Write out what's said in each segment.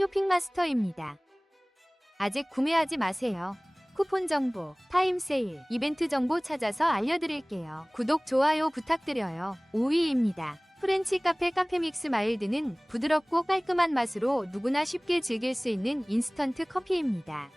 쇼핑마스터입니다. 아직 구매하지 마세요. 쿠폰 정보, 타임 세일, 이벤트 정보 찾아서 알려드릴게요. 구독, 좋아요 부탁드려요. 5위입니다. 프렌치 카페 카페믹스 마일드는 부드럽고 깔끔한 맛으로 누구나 쉽게 즐길 수 있는 인스턴트 커피입니다.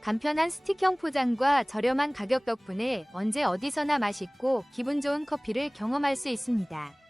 간편한 스틱형 포장과 저렴한 가격 덕분에 언제 어디서나 맛있고 기분 좋은 커피를 경험할 수 있습니다.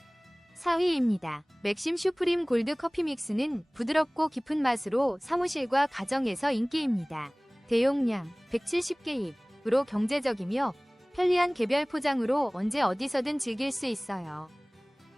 4위입니다. 맥심 슈프림 골드 커피 믹스는 부드럽고 깊은 맛으로 사무실과 가정에서 인기입니다. 대용량 170개 입으로 경제적이며 편리한 개별 포장으로 언제 어디서든 즐길 수 있어요.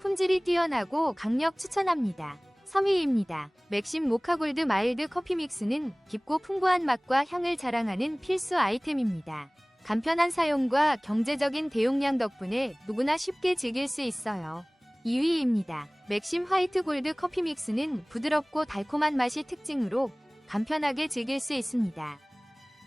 품질이 뛰어나고 강력 추천합니다. 3위입니다. 맥심 모카골드 마일드 커피 믹스는 깊고 풍부한 맛과 향을 자랑하는 필수 아이템입니다. 간편한 사용과 경제적인 대용량 덕분에 누구나 쉽게 즐길 수 있어요. 2위입니다. 맥심 화이트 골드 커피 믹스는 부드럽고 달콤한 맛이 특징으로 간편하게 즐길 수 있습니다.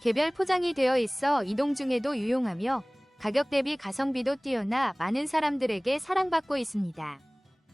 개별 포장이 되어 있어 이동 중에도 유용하며 가격 대비 가성비도 뛰어나 많은 사람들에게 사랑받고 있습니다.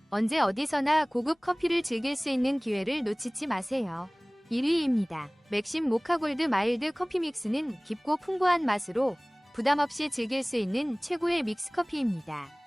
언제 어디서나 고급 커피를 즐길 수 있는 기회를 놓치지 마세요. 1위입니다. 맥심 모카골드 마일드 커피 믹스는 깊고 풍부한 맛으로 부담 없이 즐길 수 있는 최고의 믹스 커피입니다.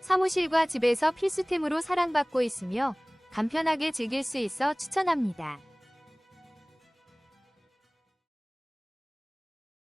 사무실과 집에서 필수템으로 사랑받고 있으며 간편하게 즐길 수 있어 추천합니다.